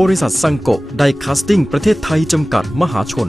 บริษัทซังโกะไดคาสติ้งประเทศไทยจำกัดมหาชน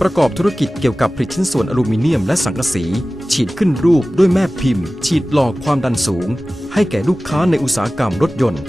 ประกอบธุรกิจเกี่ยวกับผลิตชิ้นส่วนอลูมิเนียมและสังกะสี ฉีดขึ้นรูปด้วยแม่พิมพ์ ฉีดหลอกความดันสูง ให้แก่ลูกค้าในอุตสาหกรรมรถยนต์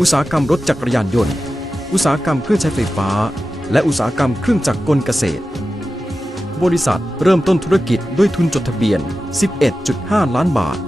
อุตสาหกรรมรถจักรยานยนต์ อุตสาหกรรมเครื่องใช้ไฟฟ้า และอุตสาหกรรมเครื่องจักรกลเกษตร บริษัทเริ่มต้นธุรกิจด้วยทุนจดทะเบียน 11.5 ล้านบาท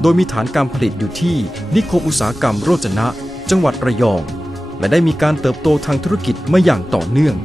โดยมีฐานการผลิตอยู่ที่นิคมอุตสาหกรรมโรจนะ จังหวัดระยอง และได้มีการเติบโตทางธุรกิจมาอย่างต่อเนื่อง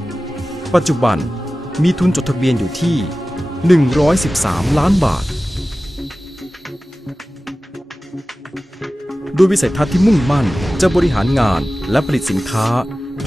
ปัจจุบันมีทุนจดทะเบียนอยู่ที่ 113 ล้านบาทด้วยวิสัยทัศน์ที่มุ่งมั่นจะบริหารงานและผลิตสินค้า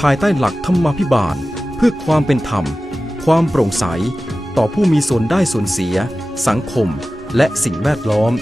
ภายใต้หลักธรรมาภิบาล เพื่อความเป็นธรรม ความโปร่งใส ต่อผู้มีส่วนได้ส่วนเสีย สังคม และสิ่งแวดล้อม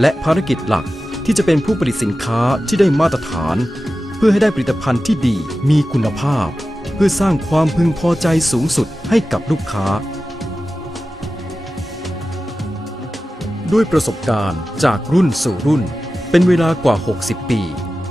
และภารกิจหลักที่จะเป็นผู้ผลิตสินค้าที่ได้มาตรฐาน พื่อให้ได้ผลิตภัณฑ์ที่ดีมีคุณภาพ เพื่อสร้างความพึงพอใจสูงสุดให้กับลูกค้า ด้วยประสบการณ์จากรุ่นสู่รุ่น เป็นเวลากว่า 60 ปี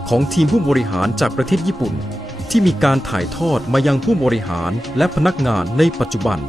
ของทีมผู้บริหารจากประเทศญี่ปุ่น ที่มีการถ่ายทอดมายังผู้บริหารและพนักงานในปัจจุบัน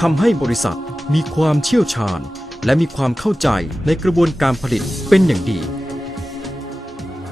ทำให้บริษัทมีความเชี่ยวชาญ และมีความเข้าใจในกระบวนการผลิตเป็นอย่างดี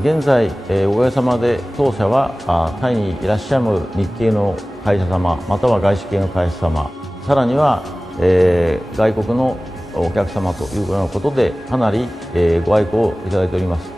現在、えーおかげさまで当社はあタイにいらっしゃる日系の会社様または外資系の会社様さらには、えー外国のお客様というようなことでかなり、えーご愛顧をいただいております、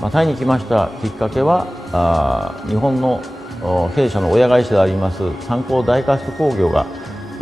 まあ、タイに来ましたきっかけはあ日本のお弊社の親会社であります三幸ダイカスト工業が、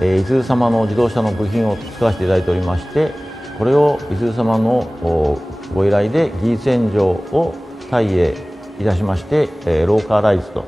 えー、伊豆様の自動車の部品を作らせていただいておりましてこれを伊豆様のご依頼で技術援助を退営いたしまして、えー、ローカライズと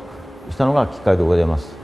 したのがきっでございます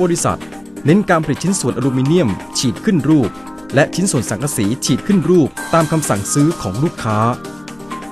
บริษัท เน้นการผลิตชิ้นส่วนอลูมิเนียม ฉีดขึ้นรูป และชิ้นส่วนสังกะสีฉีดขึ้นรูปตามคำสั่งซื้อของลูกค้า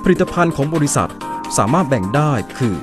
ผลิตภัณฑ์ของบริษัทสามารถแบ่งได้คือ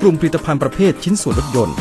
กลุ่มผลิตภัณฑ์ประเภทชิ้นส่วนรถยนต์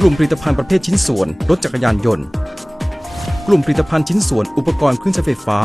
กลุ่มผลิตภัณฑ์ประเภทชิ้นส่วนรถจักรยานยนต์ กลุ่มผลิตภัณฑ์ชิ้นส่วนอุปกรณ์เครื่องใช้ไฟฟ้า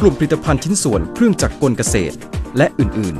กลุ่มผลิตภัณฑ์ชิ้นส่วนเครื่องจักรกลเกษตร และอื่น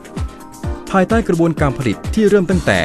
ๆ ภายใต้กระบวนการผลิตที่เริ่มตั้งแต่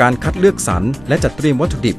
การคัดเลือกสรรและจัดเตรียมวัตถุดิบ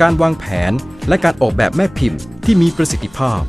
การวางแผนและการออกแบบแม่พิมพ์ที่มีประสิทธิภาพ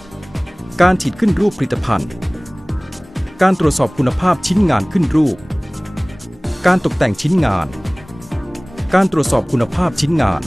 การฉีดขึ้นรูปผลิตภัณฑ์ การตรวจสอบคุณภาพชิ้นงานขึ้นรูป การตกแต่งชิ้นงาน การตรวจสอบคุณภาพชิ้นงาน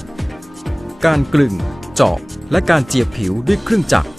การกลึง เจาะ และการเจียบผิวด้วยเครื่องจักร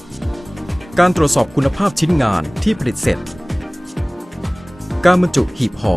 การตรวจสอบคุณภาพชิ้นงานที่ผลิตเสร็จ การบรรจุหีบห่อ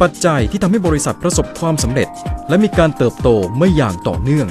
ปัจจัยที่ทำให้บริษัทประสบความสำเร็จ และมีการเติบโตไม่อย่างต่อเนื่อง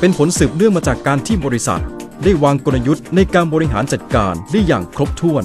เป็นผลสืบเนื่องมาจากการที่บริษัท ได้วางกลยุทธ์ในการบริหารจัดการได้อย่างครบถ้วน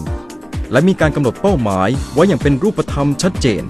และมีการกำหนดเป้าหมายไว้อย่างเป็นรูปธรรมชัดเจน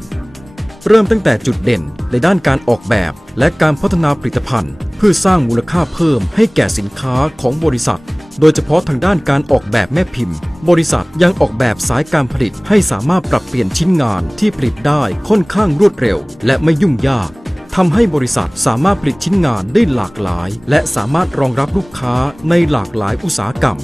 เริ่มตั้งแต่จุดเด่นในด้านการออกแบบ และการพัฒนาผลิตภัณฑ์ เพื่อสร้างมูลค่าเพิ่มให้แก่สินค้าของบริษัท โดยเฉพาะทางด้านการออกแบบแม่พิมพ์ บริษัทยังออกแบบสายการผลิตให้สามารถปรับเปลี่ยนชิ้นงานที่ผลิตได้ค่อนข้างรวดเร็ว และไม่ยุ่งยากทำให้บริษัทสามารถผลิตชิ้นงานได้หลากหลาย และสามารถรองรับลูกค้าในหลากหลายอุตสาหกรรม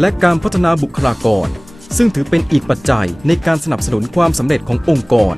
และการพัฒนาบุคลากร ซึ่งถือเป็นอีกปัจจัยในการสนับสนุนความสำเร็จขององค์กร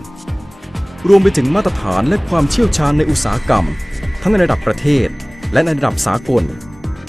รวมไปถึงมาตรฐานและความเชี่ยวชาญในอุตสาหกรรม ทั้งในระดับประเทศ และในระดับสากล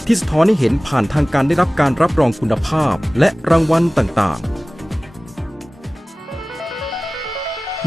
ที่สะท้อนให้เห็นผ่านทางการได้รับการรับรองคุณภาพและรางวัลต่างๆ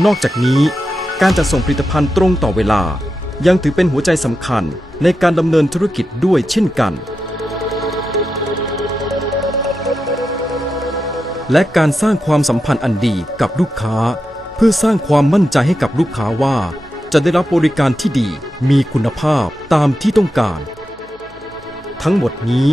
นอกจากนี้ การจัดส่งผลิตภัณฑ์ตรงต่อเวลา ยังถือเป็นหัวใจสำคัญในการดำเนินธุรกิจด้วยเช่นกัน และการสร้างความสัมพันธ์อันดีกับลูกค้า เพื่อสร้างความมั่นใจให้กับลูกค้าว่า จะได้รับบริการที่ดีมีคุณภาพตามที่ต้องการ ทั้งหมดนี้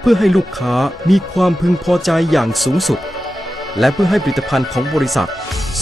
เพื่อให้ลูกค้ามีความพึงพอใจอย่างสูงสุด และเพื่อให้ผลิตภัณฑ์ของบริษัท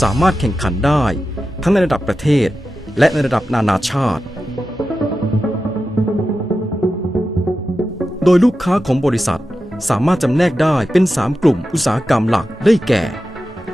สามารถแข่งขันได้ ทั้งในระดับประเทศ และในระดับนานาชาติ โดยลูกค้าของบริษัท สามารถจำแนกได้เป็น 3 กลุ่มอุตสาหกรรมหลักได้แก่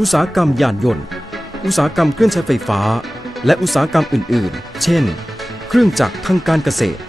อุตสาหกรรมยานยนต์ อุตสาหกรรมเครื่องใช้ไฟฟ้า และอุตสาหกรรมอื่นๆ เช่น เครื่องจักรทางการเกษตร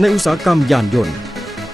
ในอุตสาหกรรมยานยนต์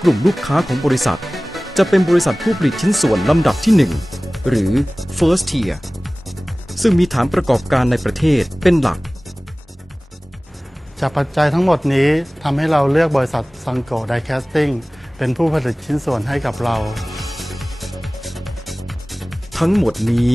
กลุ่มลูกค้าของบริษัท จะเป็นบริษัทผู้ผลิตชิ้นส่วนลำดับที่ 1 หรือ first tier ซึ่งมีฐานประกอบการในประเทศเป็นหลัก จากปัจจัยทั้งหมดนี้ทำให้เราเลือกบริษัทซังโกไดแคสติ้ง เป็นผู้ผลิตชิ้นส่วนให้กับเรา ทั้งหมดนี้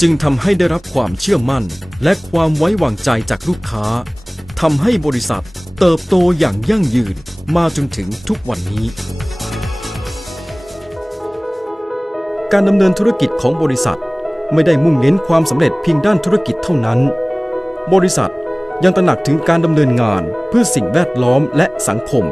จึงทำให้ได้รับความเชื่อมั่น และความไว้วางใจจากลูกค้าทำให้บริษัทเติบโตอย่างยั่งยืนมาจนถึงทุกวันนี้ การดำเนินธุรกิจของบริษัทไม่ได้มุ่งเน้นความสำเร็จเพียงด้านธุรกิจเท่านั้น บริษัทยังตระหนักถึงการดำเนินงานเพื่อสิ่งแวดล้อมและสังคม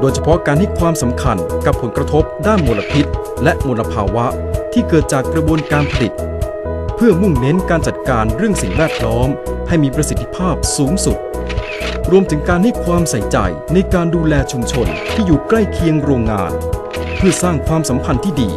โดยเฉพาะการให้ความสำคัญกับผลกระทบด้านมลพิษ และมลภาวะที่เกิดจากกระบวนการผลิต เพื่อมุ่งเน้นการจัดการเรื่องสิ่งแวดล้อม ให้มีประสิทธิภาพสูงสุด รวมถึงการให้ความใส่ใจในการดูแลชุมชนที่อยู่ใกล้เคียงโรงงาน เพื่อสร้างความสัมพันธ์ที่ดี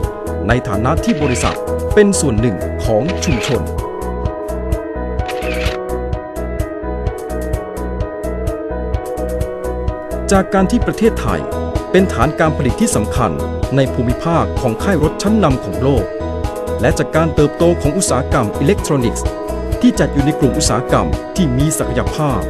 ในฐานะที่บริษัทเป็นส่วนหนึ่งของชุมชน จากการที่ประเทศไทย เป็นฐานการผลิตที่สำคัญในภูมิภาคของค่ายรถชั้นนำของโลก และจากการเติบโตของอุตสาหกรรมอิเล็กทรอนิกส์ ที่จัดอยู่ในกลุ่มอุตสาหกรรมที่มีศักยภาพ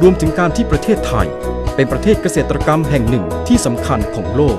รวมถึงการที่ประเทศไทย เป็นประเทศเกษตรกรรมแห่งหนึ่งที่สำคัญของโลก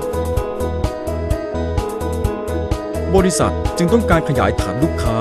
บริษัทจึงต้องการขยายฐานลูกค้า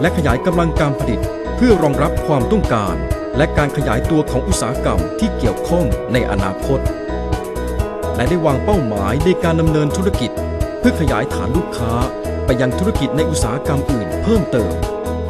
และขยายกำลังการผลิตเพื่อรองรับความต้องการ และการขยายตัวของอุตสาหกรรมที่เกี่ยวข้องในอนาคต และได้วางเป้าหมายในการดำเนินธุรกิจ เพื่อขยายฐานลูกค้าไปยังธุรกิจในอุตสาหกรรมอื่นเพิ่มเติม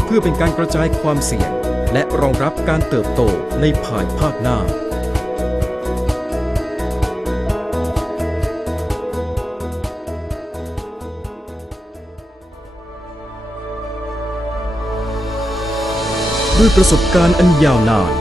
เพื่อเป็นการกระจายความเสี่ยง และรองรับการเติบโตในภายภาคหน้า ด้วยประสบการณ์อันยาวนาน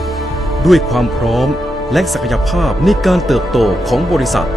ด้วยความพร้อมและศักยภาพในการเติบโตของบริษัท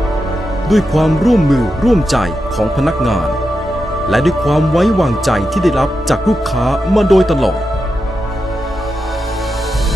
ด้วยความร่วมมือร่วมใจของพนักงาน และด้วยความไว้วางใจที่ได้รับจากลูกค้ามาโดยตลอด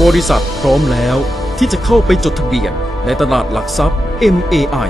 บริษัทพร้อมแล้วที่จะเข้าไปจดทะเบียนในตลาดหลักทรัพย์ MAI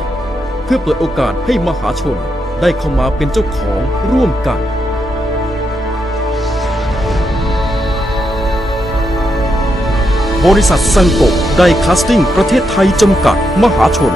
เพื่อเปิดโอกาสให้มหาชนได้เข้ามาเป็นเจ้าของร่วมกัน บริษัทซังโกไดคาสติ้งประเทศไทยจำกัดมหาชน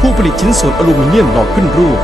ผู้ผลิตชิ้นส่วนอลูมิเนียมหล่อขึ้นรูป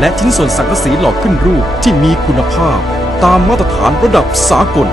และชิ้นส่วนสังกะสีหล่อขึ้นรูปที่มีคุณภาพ ตามมาตรฐานระดับสากล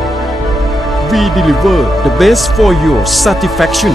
We deliver the best for your satisfaction